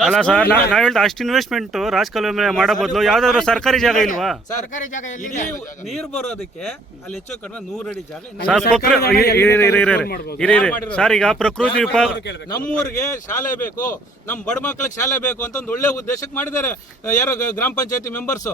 ಅಲ್ಲ ಸರ್ ನಾ ಹೇಳ್ತಾ ಹೇಳ್ದ ಅಷ್ಟು ಇನ್ವೆಸ್ಟ್ಮೆಂಟ್ ರಾಜಕಾಲುವೆ ಮೇಲೆ ಮಾಡೋ ಬದಲು ಯಾವ್ದಾದ್ರು ಸರ್ಕಾರಿ ಜಾಗ ಇಲ್ವಾ? ಸರ್ಕಾರಿ ಜಾಗ ನೀರು ಬರೋದಕ್ಕೆ ಅಲ್ಲಿ ಹೆಚ್ಚು ಕಡಿಮೆ ನೂರಡಿ ಜಾಗ ಸರ್ ಪ್ರಕೃತಿ ಸರ್ ಈಗ ಪ್ರಕೃತಿ ವಿಭಾಗ ನಮ್ಮೂರಿಗೆ ಶಾಲೆ ಬೇಕು. ನಮ್ಮ ಬಡ ಮಕ್ಕಳಿಗೆ ಶಾಲೆ ಬೇಕು ಅಂತ ಒಂದು ಒಳ್ಳೆ ಉದ್ದೇಶಕ್ಕೆ ಮಾಡಿದ್ದಾರೆ ಯಾರೋ ಗ್ರಾಮ ಪಂಚಾಯತಿ ಮೆಂಬರ್ಸ್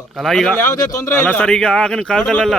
ಯಾವುದೇ ತೊಂದರೆ ಅಲ್ಲ ಇಲ್ಲ. ಸರ್ ಈಗ ಆಗಿನ ಕಾಲದಲ್ಲೆಲ್ಲ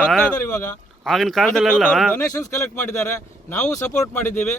ಇವಾಗ. ಆಗಿನ ಕಾಲದಲ್ಲೆಲ್ಲ ಡೊನೇಷನ್ಸ್ ಕಲೆಕ್ಟ್ ಮಾಡಿದ್ದಾರೆ. ನಾವು ಸಪೋರ್ಟ್ ಮಾಡಿದ್ದೀವಿ.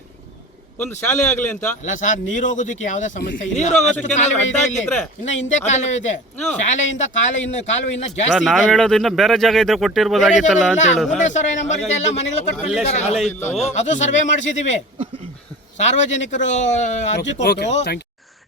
ಒಂದು ಶಾಲೆ ಆಗಲಿ ಅಂತ ಅಲ್ಲ ಸರ್ ನೀರು ಹೋಗೋದಕ್ಕೆ ಯಾವ್ದೇ ಸಮಸ್ಯೆ ಇಲ್ಲ ನೀರು ಹೋಗೋದಕ್ಕೆ ಅಷ್ಟು ಏನಾದ್ರು ಕಾಲುವೆ ಇದೆ ಇಲ್ಲಿ. ಹಾಕಿದ್ರೆ? ಇನ್ನ ಹಿಂದೆ ಕಾಲುವೆ ಇದೆ. ಶಾಲೆಯಿಂದ ಕಾಲು ಇನ್ನು ಕಾಲುವೆ ಇನ್ನ ಜಾಸ್ತಿ ನಾವ್ ಇದೆ. ಹೇಳೋದು ಇನ್ನ ಬೇರೆ ಜಾಗ ಇದ್ರೆ ಕೊಟ್ಟಿರ್ಬೋದಾಗಿತ್ತಲ್ಲ ಅಂತ ಇಲ್ಲ, ಹೇಳೋದು ಮೂರನೇ ಸರ್ವೆ ನಂಬರ್ ಇದೆ ಎಲ್ಲ ಮನೆಗಳು ಶಾಲೆ ಕಟ್ಕೊಂಡಿದ್ದಾರೆ ಇತ್ತು ಅದು ಸರ್ವೆ ಮಾಡಿಸಿದೀವಿ ಸಾರ್ವಜನಿಕರು ಅರ್ಜಿ ಕೊಟ್ಟು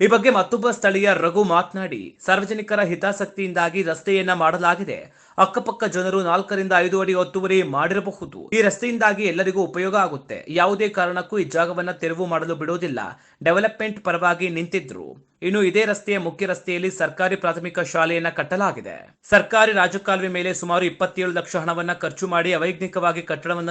ಈ ಬಗ್ಗೆ ಮತ್ತೊಬ್ಬ ಸ್ಥಳೀಯ ರಘು ಮಾತನಾಡಿ, ಸಾರ್ವಜನಿಕರ ಹಿತಾಸಕ್ತಿಯಿಂದಾಗಿ ರಸ್ತೆಯನ್ನ ಮಾಡಲಾಗಿದೆ. ಅಕ್ಕಪಕ್ಕ ಜನರು ನಾಲ್ಕರಿಂದ ಐದು ಅಡಿ ಒತ್ತುವರಿ ಮಾಡಿರಬಹುದು. ಈ ರಸ್ತೆಯಿಂದಾಗಿ ಎಲ್ಲರಿಗೂ ಉಪಯೋಗ ಆಗುತ್ತೆ. ಯಾವುದೇ ಕಾರಣಕ್ಕೂ ಈ ಜಾಗವನ್ನ ತೆರವು ಮಾಡಲು ಬಿಡುವುದಿಲ್ಲ. ಡೆವಲಪ್ಮೆಂಟ್ ಪರವಾಗಿ ನಿಂತಿದ್ರು. ಇನ್ನು ಇದೇ ರಸ್ತೆಯ ಮುಖ್ಯ ರಸ್ತೆಯಲ್ಲಿ ಸರ್ಕಾರಿ ಪ್ರಾಥಮಿಕ ಶಾಲೆಯನ್ನ ಕಟ್ಟಲಾಗಿದೆ. ಸರ್ಕಾರಿ ರಾಜಕಾಲುವೆ ಮೇಲೆ ಸುಮಾರು ಇಪ್ಪತ್ತೇಳು ಲಕ್ಷ ಹಣವನ್ನ ಖರ್ಚು ಮಾಡಿ ಅವೈಜ್ಞಿಕವಾಗಿ ಕಟ್ಟಡವನ್ನ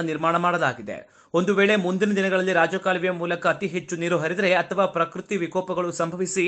ನಿರ್ಮಾಣ ಮಾಡಲಾಗಿದೆ. ಒಂದು ವೇಳೆ ಮುಂದಿನ ದಿನಗಳಲ್ಲಿ ರಾಜಕಾಲುವೆಯ ಮೂಲಕ ಅತಿ ಹೆಚ್ಚು ನೀರು ಹರಿದರೆ ಅಥವಾ ಪ್ರಕೃತಿ ವಿಕೋಪಗಳು ಸಂಭವಿಸಿ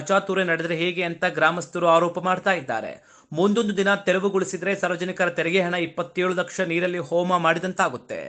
ಅಚಾತುರ್ಯ ನಡೆದರೆ ಹೇಗೆ ಅಂತ ಗ್ರಾಮಸ್ಥರು ಆರೋಪ ಮಾಡ್ತಾ ಇದ್ದಾರೆ. ಮುಂದೊಂದು ದಿನ ತೆರವುಗೊಳಿಸಿದ್ರೆ ಸಾರ್ವಜನಿಕರ ತೆರಿಗೆ ಹಣ ಇಪ್ಪತ್ತೇಳು ಲಕ್ಷ ನೀರಲ್ಲಿ ಹೋಮ ಮಾಡಿದಂತಾಗುತ್ತೆ.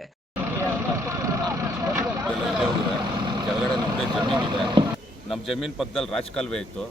ನಮ್ಮ ಜಮೀನು ಪಕ್ಕದಲ್ಲಿ ರಾಜಕಾಲುವೆ ಇತ್ತು.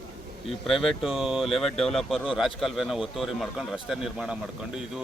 ಈ ಪ್ರೈವೇಟು ಲೆವೆಟ್ ಡೆವಲಪರು ರಾಜಕಾಲುವೆನ ಒತ್ತುವರಿ ಮಾಡ್ಕೊಂಡು ರಸ್ತೆ ನಿರ್ಮಾಣ ಮಾಡ್ಕೊಂಡು ಇದು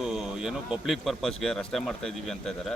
ಏನು ಪಬ್ಲಿಕ್ ಪರ್ಪಸ್ಗೆ ರಸ್ತೆ ಮಾಡ್ತಾ ಇದ್ದೀವಿ ಅಂತ ಇದ್ದಾರೆ.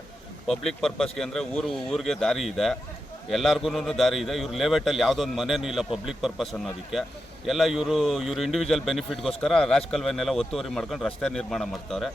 ಪಬ್ಲಿಕ್ ಪರ್ಪಸ್ಗೆ ಅಂದರೆ ಊರು ಊರಿಗೆ ದಾರಿ ಇದೆ. ಎಲ್ಲರಿಗೂ ದಾರಿ ಇದೆ. ಇವ್ರು ಲೇಔಟಲ್ಲಿ ಯಾವುದೊಂದು ಮನೇನೂ ಇಲ್ಲ ಪಬ್ಲಿಕ್ ಪರ್ಪಸ್ ಅನ್ನೋದಕ್ಕೆ. ಎಲ್ಲ ಇವರು ಇವರು ಇಂಡಿವಿಜುವಲ್ ಬೆನಿಫಿಟ್ಗೋಸ್ಕರ ರಾಜಕಾಲುವೆನೆಲ್ಲ ಒತ್ತುವರಿ ಮಾಡ್ಕೊಂಡು ರಸ್ತೆ ನಿರ್ಮಾಣ ಮಾಡ್ತಾವ್ರೆ.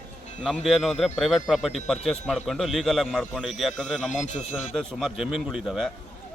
ನಮ್ದೇನು ಅಂದರೆ ಪ್ರೈವೇಟ್ ಪ್ರಾಪರ್ಟಿ ಪರ್ಚೇಸ್ ಮಾಡಿಕೊಂಡು ಲೀಗಲಾಗಿ ಮಾಡ್ಕೊಂಡು ಈಗ ಯಾಕಂದರೆ ನಮ್ಮ ವಂಶಸ್ಥರದ್ದು ಸುಮಾರು ಜಮೀನುಗಳಿದ್ದಾವೆ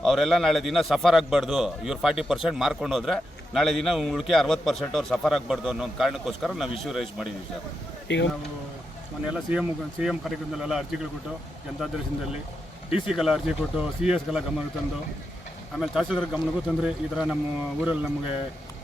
ಅವರೆಲ್ಲ ನಾಳೆ ದಿನ ಸಫರ್ ಆಗಬಾರ್ದು. ಇವ್ರು ಫಾರ್ಟಿ ಪರ್ಸೆಂಟ್ ಮಾರ್ಕೊಂಡು ನಾಳೆ ದಿನ ಉಳಿಕೆ ಅರವತ್ತು ಪರ್ಸೆಂಟ್ ಅವ್ರು ಸಫರ್ ಆಗಬಾರ್ದು ಅನ್ನೋ ಒಂದು ಕಾರಣಕ್ಕೋಸ್ಕರ ನಾವು ಇಶ್ಯೂ ರೈಸ್ ಮಾಡಿದ್ದೀವಿ ಸರ್. ಈಗ ಮೊನ್ನೆಲ್ಲ ಸಿ ಎಂ ಸಿ ಎಂ ಕಾರ್ಯಕ್ರಮದಲ್ಲೆಲ್ಲ ಅರ್ಜಿಗಳು ಕೊಟ್ಟು ಜನತಾ ದರ್ಶನದಲ್ಲಿ ಡಿ ಸಿಗೆಲ್ಲ ಅರ್ಜಿ ಕೊಟ್ಟು ಸಿ ಎಸ್ಗೆಲ್ಲ ಗಮನ ತಂದು ಆಮೇಲೆ ತಹಸೀಲ್ದಾರ್ ಗಮನಕ್ಕೂ ತಂದರೆ ಈ ಥರ ನಮ್ಮ ಊರಲ್ಲಿ ನಮಗೆ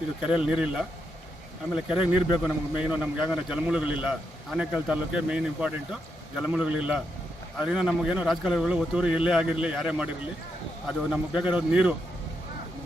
ಇದು ಕೆರೆಯಲ್ಲಿ ನೀರಿಲ್ಲ. ಆಮೇಲೆ ಕೆರೆಗೆ ನೀರು ಬೇಕು ನಮಗೆ ಮೇಯ್ನು ನಮ್ಗೆ ಯಾಕಂದರೆ ಜಲಮೂಲಗಳಿಲ್ಲ. ಆನೇಕಲ್ ತಾಲೂಕೆ ಮೇಯ್ನ್ ಇಂಪಾರ್ಟೆಂಟು ಜಲಮೂಲಗಳಿಲ್ಲ. ಅದರಿಂದ ನಮಗೇನೋ ರಾಜಕಾಲುವೆಗಳು ಒತ್ತೂರು ಎಲ್ಲೇ ಆಗಿರಲಿ ಯಾರೇ ಮಾಡಿರಲಿ ಅದು ನಮಗೆ ಬೇಕಾಗಿರೋದು ನೀರು.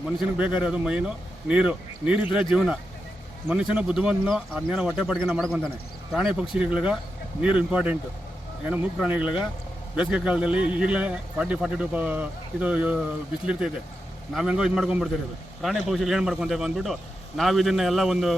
ಮನುಷ್ಯನಿಗೆ ಬೇಕಾಗಿರೋದು ಮೈನು ನೀರು ನೀರಿದ್ರೆ ಜೀವನ. ಮನುಷ್ಯನ ಬುದ್ಧಿವಂತನೋ ಅದನ್ನೇನೋ ಹೊಟ್ಟೆ ಪಡ್ಗೆನ ಮಾಡ್ಕೊತಾನೆ ಪ್ರಾಣಿ ಪಕ್ಷಿಗಳಿಗೆ ನೀರು ಇಂಪಾರ್ಟೆಂಟು ಏನೋ ಮೂಕ್ ಪ್ರಾಣಿಗಳಿಗೆ ಬೇಸಿಗೆ ಕಾಲದಲ್ಲಿ ಈಗಲೇ ಫಾರ್ಟಿ ಫಾರ್ಟಿ ಟು ಇದು ಬಿಸಿಲಿರ್ತೈತೆ. ನಾವು ಹೆಂಗೋ ಇದು ಮಾಡ್ಕೊಂಡ್ಬಿಡ್ತೀವಿ ಪ್ರಾಣಿ ಪಕ್ಷಿಗಳು ಏನು ಮಾಡ್ಕೊತೇವೆ ಅಂದ್ಬಿಟ್ಟು ನಾವು ಇದನ್ನ ಎಲ್ಲ ಒಂದು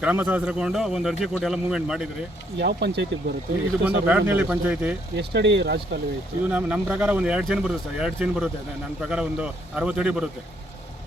ಗ್ರಾಮ ಸದಸ್ಯರಕೊಂಡು ಒಂದು ಅರ್ಜಿ ಕೊಟ್ಟು ಎಲ್ಲ ಮೂವ್ಮೆಂಟ್ ಮಾಡಿದ್ರಿ. ಯಾವ ಪಂಚಾಯತಿ ಬರುತ್ತೆ? ಇದು ಬಂದು ಬ್ಯಾಡ್ನಹಳ್ಳಿ ಪಂಚಾಯತಿ. ಎಷ್ಟಡಿ ರಾಜಕಾಲುವೆ ಇದು ನಮ್ಮ ನಮ್ಮ ಪ್ರಕಾರ ಒಂದು ಎರಡು ಚೇನ್ ಬರುತ್ತೆ ಸರ್. ಎರಡು ಚೇನ್ ಬರುತ್ತೆ. ನನ್ನ ಪ್ರಕಾರ ಒಂದು ಅರವತ್ತು ಅಡಿ ಬರುತ್ತೆ.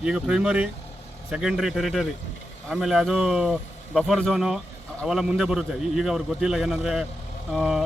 ಈಗ ಪ್ರೈಮರಿ ಸೆಕೆಂಡ್ರಿ ಟೆರಿಟರಿ ಆಮೇಲೆ ಅದು ಬಫರ್ ಝೋನು ಅವೆಲ್ಲ ಮುಂದೆ ಬರುತ್ತೆ. ಈಗ ಅವ್ರಿಗೆ ಗೊತ್ತಿಲ್ಲ ಏನಂದರೆ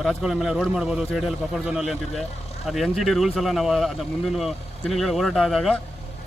ರಾಜಕಾಲುವೆ ಮೇಲೆ ರೋಡ್ ಮಾಡ್ಬೋದು ಸೈಡಲ್ಲಿ ಬಫರ್ ಝೋನಲ್ಲಿ ಅಂತಿದೆ. ಅದು ಎನ್ ಜಿ ಡಿ ರೂಲ್ಸ್ ಎಲ್ಲ ನಾವು ಅದು ಮುಂದಿನ ದಿನಗಳ ಹೋರಾಟ ಆದಾಗ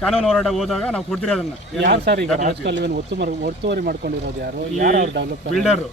ಕಾನೂನು ಹೋರಾಟ ಹೋದಾಗ ನಾವು ಕೊಡ್ತೀರಿ ಅದನ್ನು. ಯಾರು ಸರ್ ಈಗ ಒತ್ತು ಒತ್ತುವರಿ ಮಾಡ್ಕೊಂಡಿರೋದು ಯಾರು? ಯಾರು ಡೆವಲಪ್ ಬಿಲ್ಡರು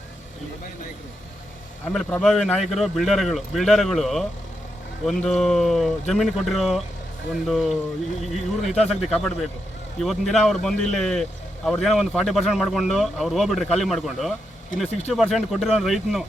ಆಮೇಲೆ ಪ್ರಭಾವಿ ನಾಯಕರು ಬಿಲ್ಡರ್ಗಳು ಬಿಲ್ಡರ್ಗಳು ಒಂದು ಜಮೀನು ಕೊಟ್ಟಿರೋ ಒಂದು ಇವ್ರನ್ನ ಹಿತಾಸಕ್ತಿ ಕಾಪಾಡಬೇಕು. ಇವತ್ತಿನ ದಿನ ಅವ್ರು ಬಂದು ಇಲ್ಲಿ ಅವ್ರದ್ದೇನೋ ಒಂದು ಫಾರ್ಟಿ ಪರ್ಸೆಂಟ್ ಮಾಡಿಕೊಂಡು ಅವ್ರು ಹೋಗ್ಬಿಟ್ರೆ ಖಾಲಿ ಮಾಡಿಕೊಂಡು ಇನ್ನು ಸಿಕ್ಸ್ಟಿ ಪರ್ಸೆಂಟ್ ಕೊಟ್ಟಿರೋ ರೈತನು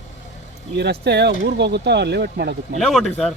ಈ ರಸ್ತೆ ಊರಿಗೆ ಹೋಗುತ್ತಾ ಲೇಔಟ್ ಮಾಡೋದಕ್ಕೆ ಲೇಔಟಿಗೆ ಸರ್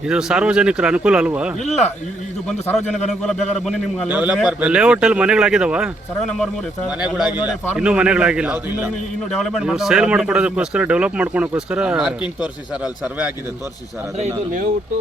ಇದು ಸಾರ್ವಜನಿಕರ ಅನುಕೂಲ ಅಲ್ವಾ? ಇಲ್ಲ ಇ- ಇದು ಬಂದು ಸಾರ್ವಜನಿಕ ಅನುಕೂಲ ಬೇಕಾದ್ರೆ ಬನ್ನಿ ನಿಮ್ಗೆ ಅಲ್ಲಿ ಲೇಔಟ್ ಅಲ್ಲಿ ಮನೆಗಳಾಗಿದಾವ? ಸರ್ವೆ ನಂಬರ್ ಮೂರು ಸರ್. ನೋಡಿ, farm ಇನ್ನೂ ಮನೆಗಳಾಗಿಲ್ಲ. ಇನ್ನು ಇನ್ನು- ಇನ್ನು ಡೆವಲಪ್ಮೆಂಟ್ ನೀವು ಸೇಲ್ ಮಾಡ್ಕೊಡೋದಕ್ಕೋಸ್ಕರ ಡೆವಲಪ್ ಮಾಡ್ಕೊಳಕ್ಕೋಸ್ಕರ ಮಾರ್ಕಿಂಗ್ ತೋರಿಸಿ ಸರ್ ಅಲ್ಲಿ ಸರ್ವೆ ಆಗಿದೆ ತೋರಿಸಿ ಸರ್ ಅಂದ್ರೆ ಇದು ಲೇಔಟ್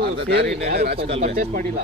ಪರ್ಚೇಸ್ ಮಾಡಿಲ್ಲ.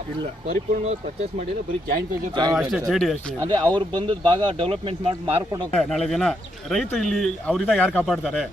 ಪರಿಪೂರ್ಣವಾಗಿ ಪರ್ಚೇಸ್ ಮಾಡಿಲ್ಲ ಬರೀ ಜಾಯಿಂಟ್ ಅಷ್ಟೇ ಜೆ ಡಿ ಅಷ್ಟೇ. ಅಂದ್ರೆ ಅವ್ರು ಬಂದದ್ ಭಾಗ ಡೆವಲಪ್ಮೆಂಟ್ ಮಾಡಿ ಮಾರ್ಕೊಂಡು ಹೋಗ್ತಾರೆ ನಾಳೆ ದಿನ ರೈತ ಇಲ್ಲಿ ಅವ್ರಿಂದ ಯಾರು ಕಾಪಾಡ್ತಾರೆ?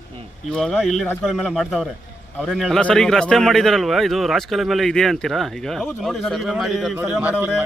ಇವಾಗ ಇಲ್ಲಿ ರಾಜಕಾರಣ ಮೇಲೆ ಮಾಡ್ತಾವ್ರೆ. ಅವ್ರೇನ್ ಅಲ್ಲ ಸರ್ ಈಗ ರಸ್ತೆ ಮಾಡಿದಾರಲ್ವಾ? ಇದು ರಾಜಕಾಲ ಮೇಲೆ ಇದೆ ಅಂತೀರಾ ಈಗ? ಹೌದು ನೋಡಿ ಸರ್ ಈಗ ಸರ್ವೆ ಮಾಡವ್ರೆ.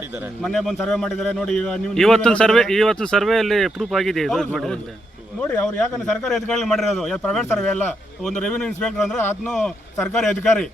ಮೊನ್ನೆ ಬಂದು ಸರ್ವೆ ಮಾಡಿದ್ದಾರೆ ನೋಡಿ ಈಗ ನೀವು ಇವತ್ತಿನ ಸರ್ವೆ ಇವತ್ತಿನ ಸರ್ವೆ ಅಲ್ಲಿ ಪ್ರೂಫ್ ಆಗಿದೆ ಇದು ಮಾಡಿದಂತೆ. ನೋಡಿ ಅವ್ರು ಯಾಕಂದ್ರೆ ಸರ್ಕಾರಿ ಅಧಿಕಾರಿ ಮಾಡಿರೋದು ಪ್ರೈವೇಟ್ ಸರ್ವೆ ಅಲ್ಲ. ಒಂದು ರೆವಿನ್ಯೂ ಇನ್ಸ್ಪೆಕ್ಟರ್ ಅಂದ್ರೆ ಅದನ್ನು ಸರ್ಕಾರಿ ಅಧಿಕಾರಿ.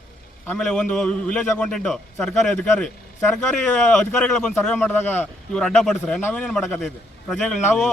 ಆಮೇಲೆ ಒಂದು ವಿಲೇಜ್ ಅಕೌಂಟೆಂಟು ಸರ್ಕಾರಿ ಅಧಿಕಾರಿ. ಸರ್ಕಾರಿ ಅಧಿಕಾರಿಗಳು ಬಂದು ಸರ್ವೆ ಮಾಡಿದಾಗ ಇವ್ರು ಅಡ್ಡಪಡಿಸ್ರೆ ನಾವೇನೇನು ಮಾಡೋಕ್ಕಾಗ್ತೈತೆ ಪ್ರಜೆಗಳು ನಾವು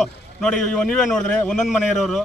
ನೋಡಿ ಇವಾಗ ನೀವೇ ನೋಡಿದ್ರೆ ಒಂದೊಂದು ಮನೆ ಇರೋರು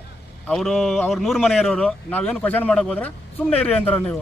ಅವರು ಅವ್ರು ನೂರು ಮನೆ ಇರೋರು ನಾವೇನು ಕ್ವಶನ್ ಮಾಡಕ್ ಹೋದ್ರೆ ಸುಮ್ಮನೆ ಇರಿ ಅಂತಾರೆ ನೀವು.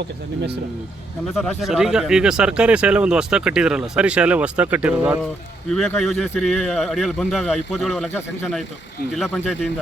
ಓಕೆ ಸರ್ ನಿಮ್ಮ ಹೆಸರು? ನಮ್ಮ ಹೆಸರು ರಾಜಶೇಖರ ಸರ್ ಈಗ. ಈಗ ಸರ್ಕಾರಿ ಶಾಲೆ ಒಂದು ಹೊಸ್ದಾಗಿ ಕಟ್ಟಿದ್ರಲ್ಲ ಸರಿ ಶಾಲೆ ಹೊಸ್ದಾಗಿ ಕಟ್ಟಿರೋದು ಅದು? ವಿವೇಕ ಯೋಜನೆ ಸಿರಿ ಅಡಿಯಲ್ಲಿ ಬಂದಾಗ ಇಪ್ಪತ್ತೇಳು ಲಕ್ಷ ಸ್ಯಾಂಕ್ಷನ್ ಆಯಿತು ಜಿಲ್ಲಾ ಪಂಚಾಯತಿಯಿಂದ.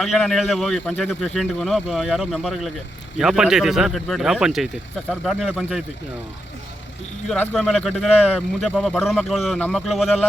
ಆಗಲೇ ನಾನು ಹೇಳಿದೆ ಹೋಗಿ ಪಂಚಾಯತಿ ಪ್ರೆಸಿಡೆಂಟ್ಗೂ ಯಾರೋ ಮೆಂಬರ್ಗಳಿಗೆ. ಯಾವ ಪಂಚಾಯತಿ ಸರ್. ಯಾವ ಪಂಚಾಯತಿ? ಸರ್ ಬ್ಯಾಡ್ನಳ್ಳಿ ಪಂಚಾಯತಿ. ಈಗ ರಾಜಕೀಯ ಮೇಲೆ ಕಟ್ಟಿದ್ರೆ ಮುಂದೆ ಪಾಪ ಬಡವ್ರ ಮಕ್ಕಳು ನಮ್ಮ ಮಕ್ಕಳು ಓದಲ್ಲ.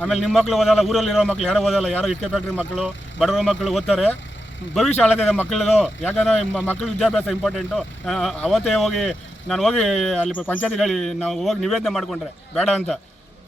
ಆಮೇಲೆ ನಿಮ್ಮ ಮಕ್ಕಳು ಓದಲ್ಲ ಊರಲ್ಲಿರೋ ಮಕ್ಕಳು ಯಾರೋ ಓದಲ್ಲ ಯಾರೋ ಇಟ್ಕೆ ಫ್ಯಾಕ್ಟ್ರಿ ಮಕ್ಕಳು ಬಡವರ ಮಕ್ಕಳು ಓದ್ತಾರೆ. ಭವಿಷ್ಯ ಹಾಳಾಗಿದೆ ಮಕ್ಕಳದು ಯಾಕಂದ್ರೆ ಮಕ್ಕಳು ವಿದ್ಯಾಭ್ಯಾಸ ಇಂಪಾರ್ಟೆಂಟು ಅವತ್ತೇ ಹೋಗಿ ನಾನು ಹೋಗಿ ಅಲ್ಲಿ ಪಂಚಾಯತಿಗೆ ಹೇಳಿ ನಾವು ಹೋಗಿ ನಿವೇದನೆ ಮಾಡ್ಕೊಂಡ್ರೆ ಬೇಡ ಅಂತ.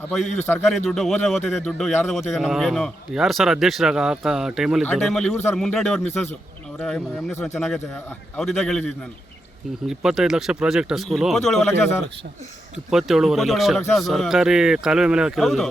ಅಪ್ಪ ಇದು ಸರ್ಕಾರಿ ದುಡ್ಡು ಓದ್ರೆ ಓದ್ತಿದೆ ದುಡ್ಡು ಯಾರ್ದು ಓದ್ತಿದೆ ನಮಗೇನು? ಯಾರು ಸರ್ ಅಧ್ಯಕ್ಷರಾಗ ಆ ಟೈಮಲ್ಲಿ ಆ ಟೈಮಲ್ಲಿ ಇವ್ರು ಸರ್ ಮುಂದ್ರೆಡ್ಡಿ ಅವ್ರ ಮಿಸ್ಸಸ್ ಅವರ ಎಂ ಎಸ್ ಚೆನ್ನಾಗೈತೆ. ಅವ್ರಿದ್ದಾಗ ಹೇಳಿದ್ದು ನಾನು. ಇಪ್ಪತ್ತೈದು ಲಕ್ಷ ಪ್ರಾಜೆಕ್ಟ್ ಸ್ಕೂಲು ಇಪ್ಪತ್ತೇಳು ಲಕ್ಷ ಇಪ್ಪತ್ತೇಳುವರೆ. ಸರ್ಕಾರಿ ಕಾಲುವೆ ಮೇಲೆ ಹಾಕಿರೋದು.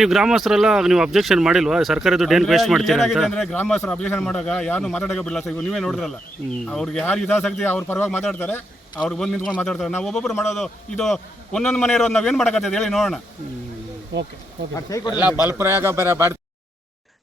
ನೀವು ಗ್ರಾಮಸ್ಥರೆಲ್ಲ ನೀವು ಅಬ್ಜೆಕ್ಷನ್ ಮಾಡಿಲ್ವಾ? ಸರ್ಕಾರ ದುಡ್ಡು ಏನು ವೇಸ್ಟ್ ಮಾಡ್ತೀರಾ ಅಂತ? ಅಂದ್ರೆ ಗ್ರಾಮಸ್ಥರು ಅಬ್ಜೆಕ್ಷನ್ ಮಾಡಾಗ ಯಾರು ಮಾತಾಡಕ್ಕೆ ಬಿಡಲ್ಲ ಸರ್ ಇವಾಗ ನೀವೇ ನೋಡಿದ್ರಲ್ಲ. ಅವ್ರಿಗೆ ಯಾರು ಹಿತಾಸಕ್ತಿ ಅವ್ರ ಪರವಾಗಿ ಮಾತಾಡ್ತಾರೆ ಅವ್ರಿಗೆ ಬಂದು ನಿಂತ್ಕೊಂಡು ಮಾತಾಡ್ತಾರೆ. ನಾವು ಒಬ್ಬೊಬ್ರು ಮಾಡೋದು ಇದು ಒಂದೊಂದು ಮನೆ ಇರೋದು ನಾವೇನು ಮಾಡಕತ್ತೈತೆ ಹೇಳಿ ನೋಡೋಣ. ಓಕೆ ಓಕೆ ಎಲ್ಲ ಬಲಪ್ರಯೋಗ ಬೇರೆ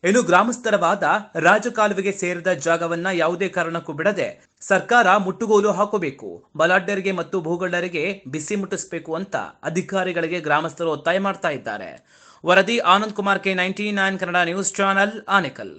ಇನ್ನು ಗ್ರಾಮಸ್ಥರವಾದ ರಾಜಕಾಲುವೆಗೆ ಸೇರಿದ ಜಾಗವನ್ನ ಯಾವುದೇ ಕಾರಣಕ್ಕೂ ಬಿಡದೆ ಸರ್ಕಾರ ಮುಟ್ಟುಗೋಲು ಹಾಕಬೇಕು, ಬಲಾಢ್ಯರಿಗೆ ಮತ್ತು ಭೂಗಳ್ಳರಿಗೆ ಬಿಸಿ ಮುಟ್ಟಿಸಬೇಕು ಅಂತ ಅಧಿಕಾರಿಗಳಿಗೆ ಗ್ರಾಮಸ್ಥರು ಒತ್ತಾಯ ಮಾಡ್ತಾ ಇದ್ದಾರೆ. ವರದಿ Anand Kumar K ninety nine Kannada news channel Anekal.